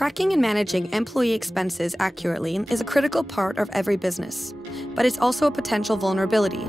Tracking and managing employee expenses accurately is a critical part of every business, but it's also a potential vulnerability.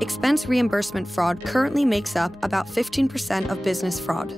Expense reimbursement fraud currently makes up about 15% of business fraud.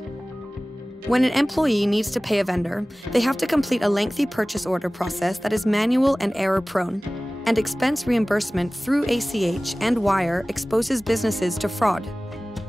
When an employee needs to pay a vendor, they have to complete a lengthy purchase order process that is manual and error prone. And expense reimbursement through ACH and Wire exposes businesses to fraud.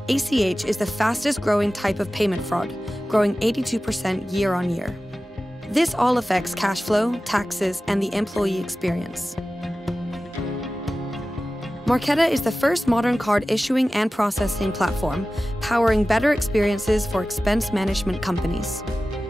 ACH is the fastest growing type of payment fraud, growing 82% year on year. This all affects cash flow, taxes, and the employee experience. Marqeta is the first modern card issuing and processing platform, powering better experiences for expense management companies.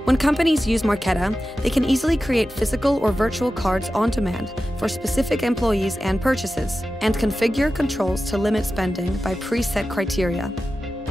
When companies use Marqeta, they can easily create physical or virtual cards on demand for specific employees and purchases, and configure controls to limit spending by preset criteria.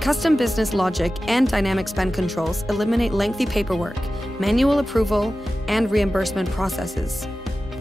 Custom business logic and dynamic spend controls eliminate lengthy paperwork, manual approval, and reimbursement processes.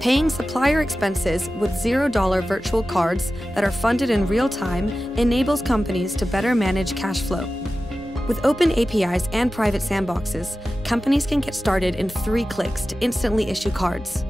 Paying supplier expenses with $0 virtual cards that are funded in real time enables companies to better manage cash flow. With open APIs and private sandboxes, companies can get started in three clicks to instantly issue cards.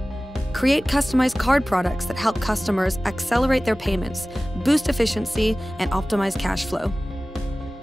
Create customized card products that help customers accelerate their payments, boost efficiency, and optimize cash flow.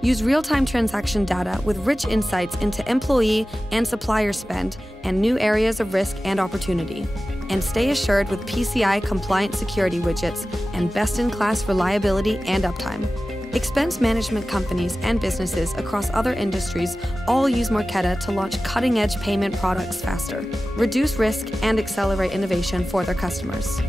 Use real time transaction data with rich insights into employee and supplier spend and new areas of risk and opportunity. And stay assured with PCI compliant security widgets and best in class reliability and uptime. Expense management companies and businesses across other industries all use Marqeta to launch cutting edge payment products faster, reduce risk, and accelerate innovation for their customers.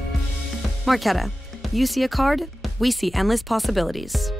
Marqeta. You see a card, we see endless possibilities.